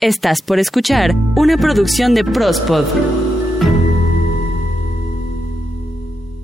Estás por escuchar una producción de Prospod.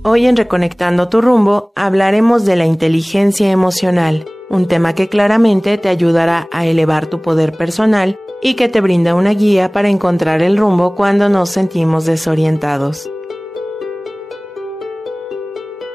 Hoy en Reconectando tu rumbo hablaremos de la inteligencia emocional, un tema que claramente te ayudará a elevar tu poder personal y que te brinda una guía para encontrar el rumbo cuando nos sentimos desorientados.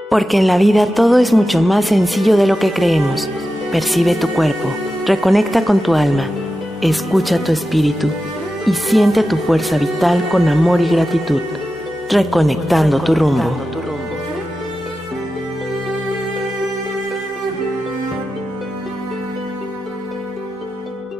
Porque en la vida todo es mucho más sencillo de lo que creemos. Percibe tu cuerpo, reconecta con tu alma Escucha tu espíritu y siente tu fuerza vital con amor y gratitud, reconectando tu rumbo.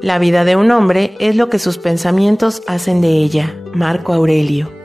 La vida de un hombre es lo que sus pensamientos hacen de ella. Marco Aurelio.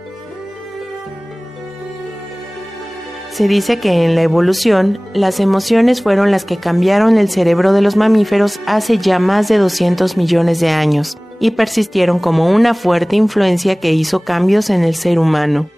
Se dice que en la evolución, las emociones fueron las que cambiaron el cerebro de los mamíferos hace ya más de 200 millones de años y persistieron como una fuerte influencia que hizo cambios en el ser humano.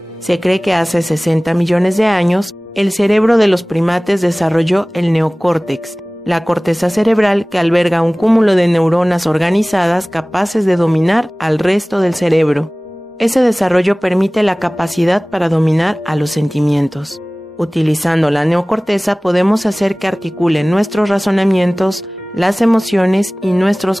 Se cree que hace 60 millones de años, el cerebro de los primates desarrolló el neocórtex, la corteza cerebral que alberga un cúmulo de neuronas organizadas capaces de dominar al resto del cerebro. Ese desarrollo permite la capacidad para dominar a los sentimientos. Utilizando la neocorteza podemos hacer que articulen nuestros razonamientos, las emociones y nuestros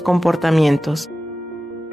comportamientos.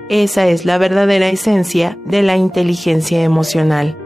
Esa es la verdadera esencia de la inteligencia emocional,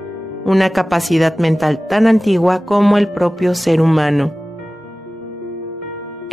una capacidad mental tan antigua como el propio ser humano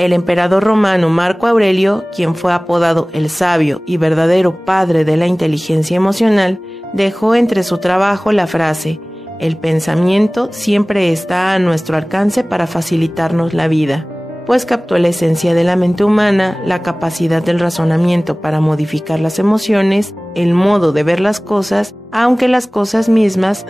el emperador romano Marco Aurelio, quien fue apodado el sabio y verdadero padre de la inteligencia emocional, dejó entre su trabajo la frase, el pensamiento siempre está a nuestro alcance para facilitarnos la vida, pues captó la esencia de la mente humana, la capacidad del razonamiento para modificar las emociones, el modo de ver las cosas, aunque las cosas mismas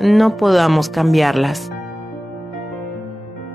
no podamos cambiarlas.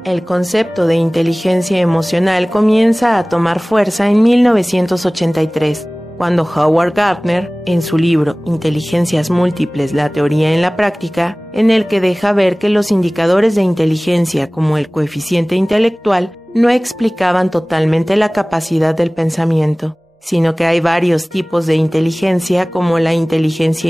El concepto de inteligencia emocional comienza a tomar fuerza en 1983, cuando Howard Gardner, en su libro Inteligencias Múltiples, la teoría en la práctica, en el que deja ver que los indicadores de inteligencia como el coeficiente intelectual no explicaban totalmente la capacidad del pensamiento, sino que hay varios tipos de inteligencia como la inteligencia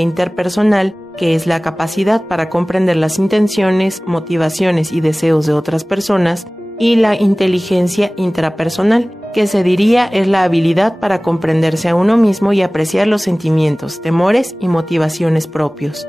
interpersonal, que es la capacidad para comprender las intenciones, motivaciones y deseos de otras personas, y la inteligencia intrapersonal, que se diría es la habilidad para comprenderse a uno mismo y apreciar los sentimientos, temores y motivaciones propios.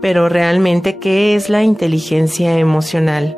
Pero realmente, ¿qué es la inteligencia emocional?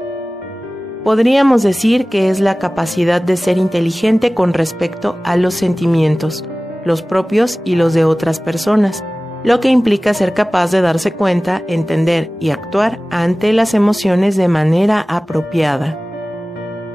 Podríamos decir que es la capacidad de ser inteligente con respecto a los sentimientos, los propios y los de otras personas, lo que implica ser capaz de darse cuenta, entender y actuar ante las emociones de manera apropiada.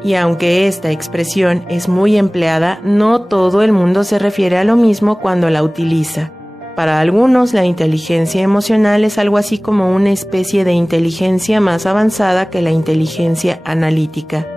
Y aunque esta expresión es muy empleada, no todo el mundo se refiere a lo mismo cuando la utiliza. Para algunos, la inteligencia emocional es algo así como una especie de inteligencia más avanzada que la inteligencia analítica.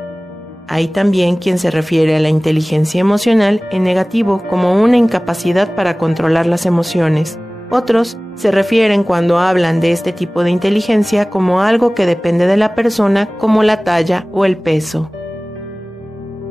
Hay también quien se refiere a la inteligencia emocional en negativo como una incapacidad para controlar las emociones. Otros se refieren cuando hablan de este tipo de inteligencia como algo que depende de la persona como la talla o el peso.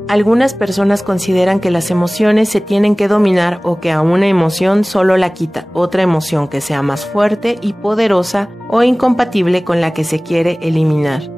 Algunas personas consideran que las emociones se tienen que dominar o que a una emoción solo la quita otra emoción que sea más fuerte y poderosa o incompatible con la que se quiere eliminar.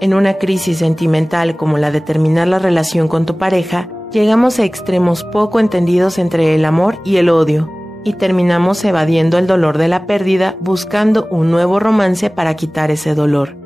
En una crisis sentimental como la de terminar la relación con tu pareja, llegamos a extremos poco entendidos entre el amor y el odio, y terminamos evadiendo el dolor de la pérdida buscando un nuevo romance para quitar ese dolor.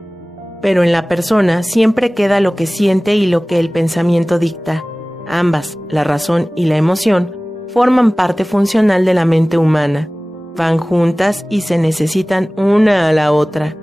Pero en la persona siempre queda lo que siente y lo que el pensamiento dicta. Ambas, la razón y la emoción, forman parte funcional de la mente humana. Van juntas y se necesitan una a la otra.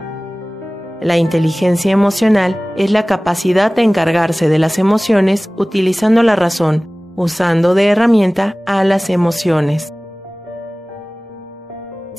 La inteligencia emocional es la capacidad de encargarse de las emociones utilizando la razón, usando de herramienta a las emociones.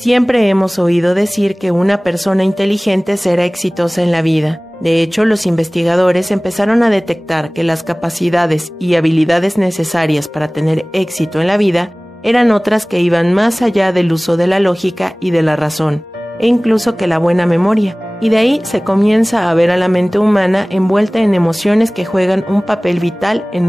Siempre hemos oído decir que una persona inteligente será exitosa en la vida. De hecho, los investigadores empezaron a detectar que las capacidades y habilidades necesarias para tener éxito en la vida eran otras que iban más allá del uso de la lógica y de la razón, e incluso que la buena memoria. Y de ahí se comienza a ver a la mente humana envuelta en emociones que juegan un papel vital en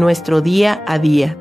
nuestro día a día.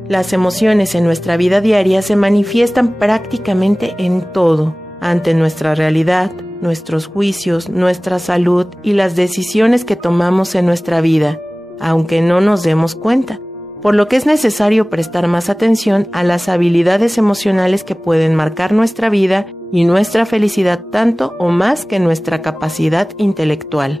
Las emociones en nuestra vida diaria se manifiestan prácticamente en todo, ante nuestra realidad, nuestros juicios, nuestra salud y las decisiones que tomamos en nuestra vida, aunque no nos demos cuenta, por lo que es necesario prestar más atención a las habilidades emocionales que pueden marcar nuestra vida y nuestra felicidad tanto o más que nuestra capacidad intelectual.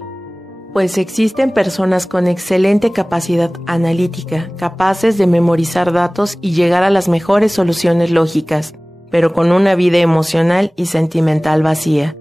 Pues existen personas con excelente capacidad analítica, capaces de memorizar datos y llegar a las mejores soluciones lógicas, pero con una vida emocional y sentimental vacía.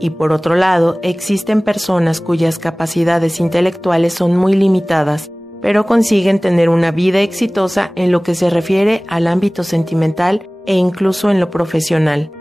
Y por otro lado, existen personas cuyas capacidades intelectuales son muy limitadas, pero consiguen tener una vida exitosa en lo que se refiere al ámbito sentimental e incluso en lo profesional.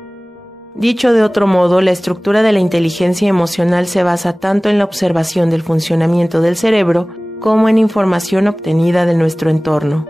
Dicho de otro modo, la estructura de la inteligencia emocional se basa tanto en la observación del funcionamiento del cerebro como en información obtenida de nuestro entorno.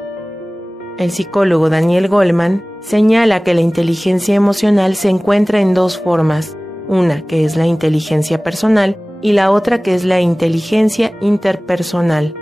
El psicólogo Daniel Goleman señala que la inteligencia emocional se encuentra en dos formas, una que es la inteligencia personal y la otra que es la inteligencia interpersonal.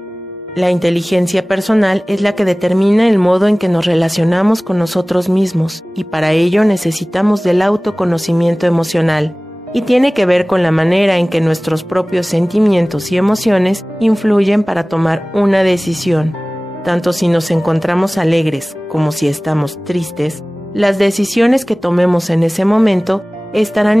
La inteligencia personal es la que determina el modo en que nos relacionamos con nosotros mismos y para ello necesitamos del autoconocimiento emocional y tiene que ver con la manera en que nuestros propios sentimientos y emociones influyen para tomar una decisión. Tanto si nos encontramos alegres como si estamos tristes, las decisiones que tomemos en ese momento estarán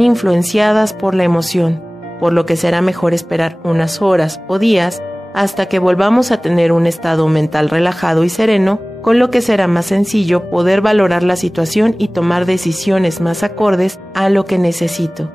influenciadas por la emoción, por lo que será mejor esperar unas horas o días hasta que volvamos a tener un estado mental relajado y sereno, con lo que será más sencillo poder valorar la situación y tomar decisiones más acordes a lo que necesito.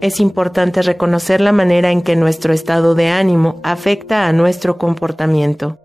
Es importante reconocer la manera en que nuestro estado de ánimo afecta a nuestro comportamiento,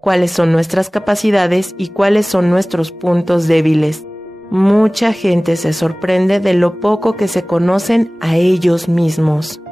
cuáles son nuestras capacidades y cuáles son nuestros puntos débiles. Mucha gente se sorprende de lo poco que se conocen a ellos mismos.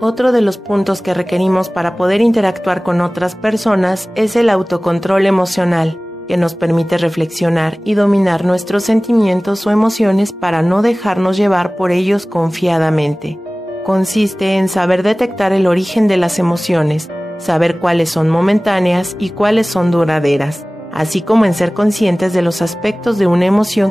Otro de los puntos que requerimos para poder interactuar con otras personas es el autocontrol emocional, que nos permite reflexionar y dominar nuestros sentimientos o emociones para no dejarnos llevar por ellos confiadamente. Consiste en saber detectar el origen de las emociones, saber cuáles son momentáneas y cuáles son duraderas, así como en ser conscientes de los aspectos de una emoción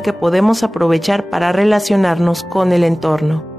que podemos aprovechar para relacionarnos con el entorno.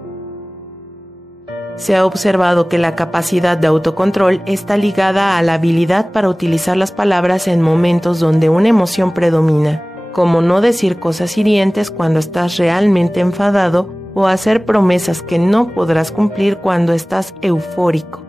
Se ha observado que la capacidad de autocontrol está ligada a la habilidad para utilizar las palabras en momentos donde una emoción predomina, como no decir cosas hirientes cuando estás realmente enfadado o hacer promesas que no podrás cumplir cuando estás eufórico.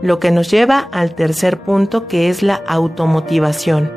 Lo que nos lleva al tercer punto que es la automotivación.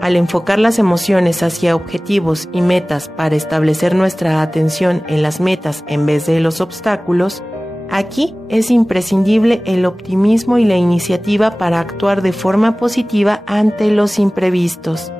Al enfocar las emociones hacia objetivos y metas para establecer nuestra atención en las metas en vez de los obstáculos, Aquí es imprescindible el optimismo y la iniciativa para actuar de forma positiva ante los imprevistos.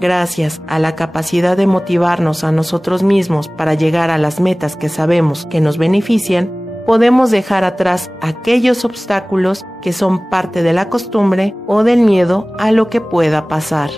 Gracias a la capacidad de motivarnos a nosotros mismos para llegar a las metas que sabemos que nos benefician, podemos dejar atrás aquellos obstáculos que son parte de la costumbre o del miedo a lo que pueda pasar.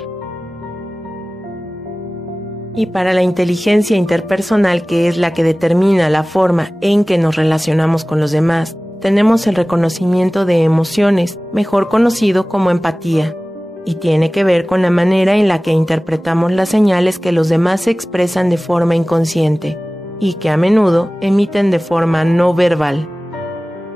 Y para la inteligencia interpersonal, que es la que determina la forma en que nos relacionamos con los demás, tenemos el reconocimiento de emociones, mejor conocido como empatía, y tiene que ver con la manera en la que interpretamos las señales que los demás expresan de forma inconsciente y que a menudo emiten de forma no verbal.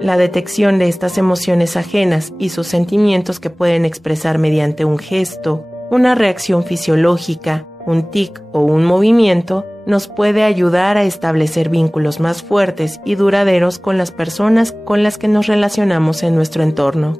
La detección de estas emociones ajenas y sus sentimientos que pueden expresar mediante un gesto, una reacción fisiológica, un tic o un movimiento nos puede ayudar a establecer vínculos más fuertes y duraderos con las personas con las que nos relacionamos en nuestro entorno.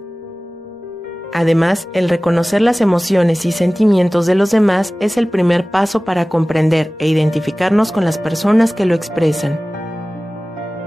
Además, el reconocer las emociones y sentimientos de los demás es el primer paso para comprender e identificarnos con las personas que lo expresan.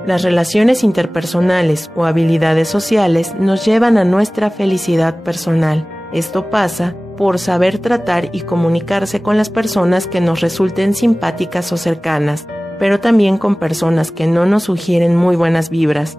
Las relaciones interpersonales o habilidades sociales nos llevan a nuestra felicidad personal. Esto pasa por saber tratar y comunicarse con las personas que nos resulten simpáticas o cercanas, pero también con personas que no nos sugieren muy buenas vibras.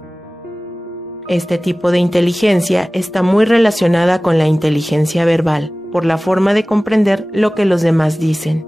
Este tipo de inteligencia está muy relacionada con la inteligencia verbal, por la forma de comprender lo que los demás dicen.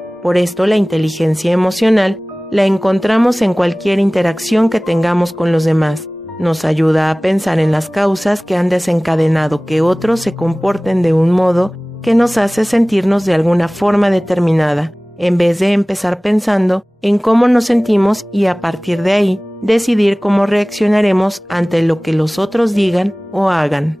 Por esto la inteligencia emocional la encontramos en cualquier interacción que tengamos con los demás, Nos ayuda a pensar en las causas que han desencadenado que otros se comporten de un modo que nos hace sentirnos de alguna forma determinada, en vez de empezar pensando en cómo nos sentimos y a partir de ahí decidir cómo reaccionaremos ante lo que los otros digan o hagan.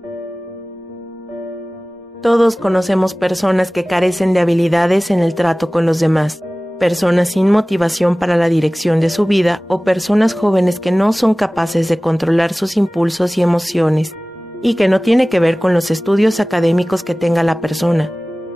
Todos conocemos personas que carecen de habilidades en el trato con los demás, personas sin motivación para la dirección de su vida o personas jóvenes que no son capaces de controlar sus impulsos y emociones, y que no tiene que ver con los estudios académicos que tenga la persona,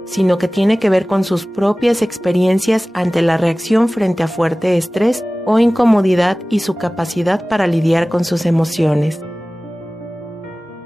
sino que tiene que ver con sus propias experiencias ante la reacción frente a fuerte estrés o incomodidad y su capacidad para lidiar con sus emociones.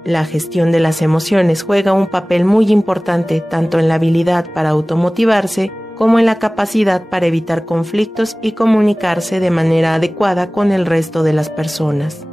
La gestión de las emociones juega un papel muy importante tanto en la habilidad para automotivarse como en la capacidad para evitar conflictos y comunicarse de manera adecuada con el resto de las personas.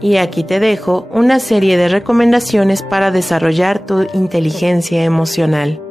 Y aquí te dejo una serie de recomendaciones para desarrollar tu inteligencia emocional.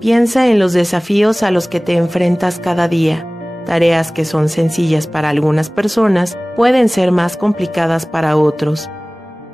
Piensa en los desafíos a los que te enfrentas cada día. Tareas que son sencillas para algunas personas pueden ser más complicadas para otros.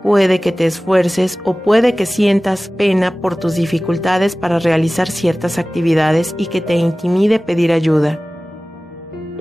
Puede que te esfuerces o puede que sientas pena por tus dificultades para realizar ciertas actividades y que te intimide pedir ayuda.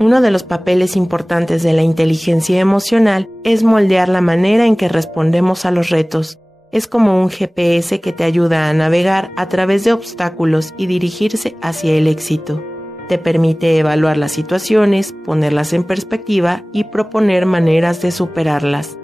Uno de los papeles importantes de la inteligencia emocional es moldear la manera en que respondemos a los retos. Es como un GPS que te ayuda a navegar a través de obstáculos y dirigirse hacia el éxito. Te permite evaluar las situaciones, ponerlas en perspectiva y proponer maneras de superarlas.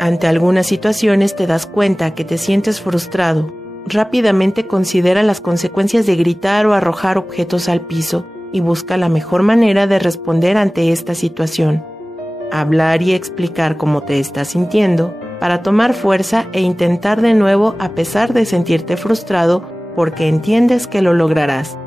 Ante algunas situaciones te das cuenta que te sientes frustrado. Rápidamente considera las consecuencias de gritar o arrojar objetos al piso y busca la mejor manera de responder ante esta situación. Hablar y explicar cómo te estás sintiendo para tomar fuerza e intentar de nuevo a pesar de sentirte frustrado porque entiendes que lo lograrás.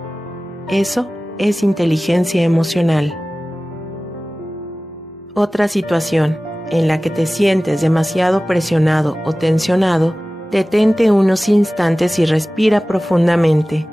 Eso es inteligencia emocional. Otra situación en la que te sientes demasiado presionado o tensionado, detente unos instantes y respira profundamente.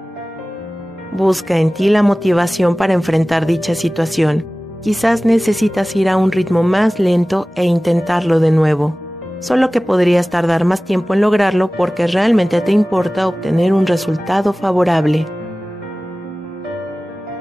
Busca en ti la motivación para enfrentar dicha situación. Quizás necesitas ir a un ritmo más lento e intentarlo de nuevo. Solo que podrías tardar más tiempo en lograrlo porque realmente te importa obtener un resultado favorable.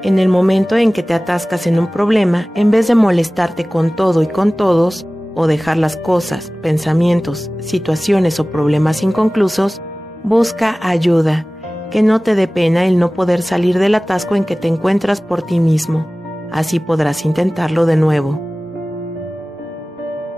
En el momento en que te atascas en un problema, en vez de molestarte con todo y con todos, o dejar las cosas, pensamientos, situaciones o problemas inconclusos, busca ayuda que no te dé pena el no poder salir del atasco en que te encuentras por ti mismo. Así podrás intentarlo de nuevo.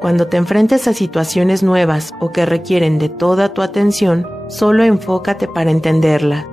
Cuando te enfrentes a situaciones nuevas o que requieren de toda tu atención, solo enfócate para entenderla.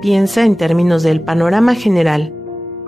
Piensa en términos del panorama general,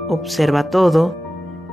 observa todo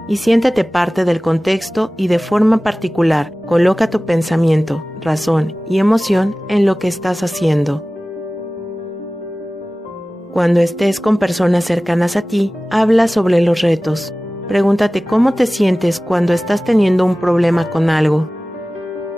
y siéntete parte del contexto y de forma particular coloca tu pensamiento, razón y emoción en lo que estás haciendo. Cuando estés con personas cercanas a ti, habla sobre los retos. Pregúntate cómo te sientes cuando estás teniendo un problema con algo.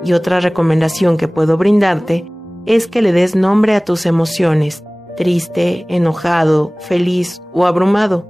Y otra recomendación que puedo brindarte es que le des nombre a tus emociones, triste, enojado, feliz o abrumado.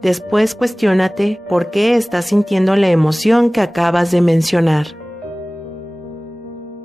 Después cuestiónate por qué estás sintiendo la emoción que acabas de mencionar.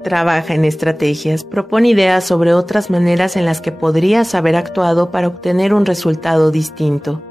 Trabaja en estrategias, propone ideas sobre otras maneras en las que podrías haber actuado para obtener un resultado distinto.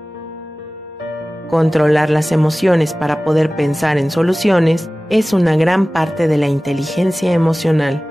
Controlar las emociones para poder pensar en soluciones es una gran parte de la inteligencia emocional.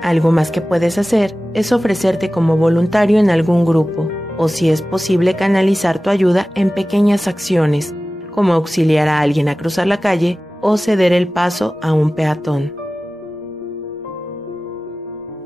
Algo más que puedes hacer es ofrecerte como voluntario en algún grupo, o si es posible canalizar tu ayuda en pequeñas acciones, como auxiliar a alguien a cruzar la calle o ceder el paso a un peatón.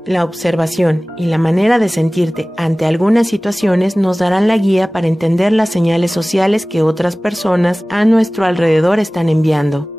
La observación y la manera de sentirte ante algunas situaciones nos darán la guía para entender las señales sociales que otras personas a nuestro alrededor están enviando.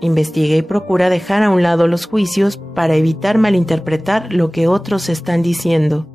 Investiga y procura dejar a un lado los juicios para evitar malinterpretar lo que otros están diciendo.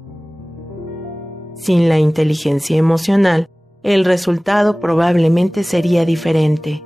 Sin la inteligencia emocional, el resultado probablemente sería diferente.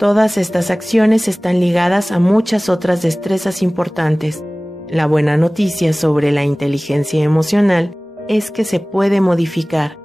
Todas estas acciones están ligadas a muchas otras destrezas importantes. La buena noticia sobre la inteligencia emocional es que se puede modificar.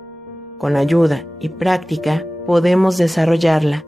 Con ayuda y práctica podemos desarrollarla.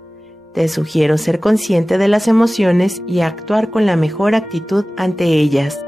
Te sugiero ser consciente de las emociones y actuar con la mejor actitud ante ellas.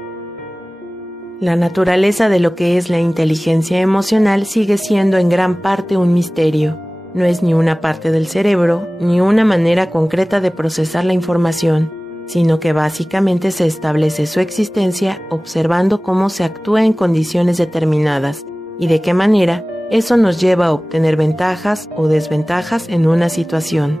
La naturaleza de lo que es la inteligencia emocional sigue siendo en gran parte un misterio. No es ni una parte del cerebro, ni una manera concreta de procesar la información, sino que básicamente se establece su existencia observando cómo se actúa en condiciones determinadas y de qué manera eso nos lleva a obtener ventajas o desventajas en una situación.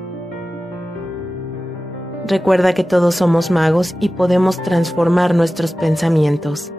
Recuerda que todos somos magos y podemos transformar nuestros pensamientos.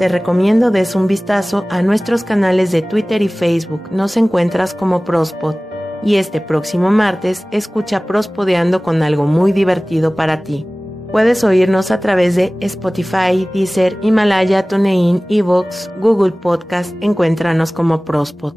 Te recomiendo des un vistazo a nuestros canales de Twitter y Facebook. Nos encuentras como Prospod. Y este próximo martes escucha Prospodeando con algo muy divertido para ti. Puedes oírnos a través de Spotify, Deezer, Himalaya, TuneIn, Evox, Google Podcast. Encuéntranos como Prospod.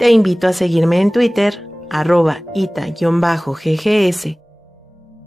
Te invito a seguirme en Twitter, arroba ita-ggs.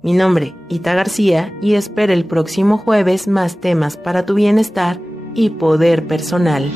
Mi nombre, Ita García, y espero el próximo jueves más temas para tu bienestar y poder personal.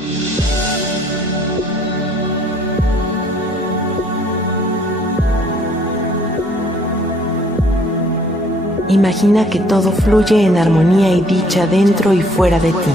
Imagina que todo fluye en armonía y dicha dentro y fuera de ti.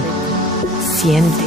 Siente,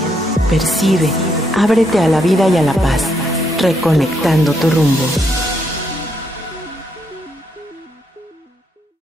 percibe, ábrete a la vida y a la paz, reconectando tu rumbo.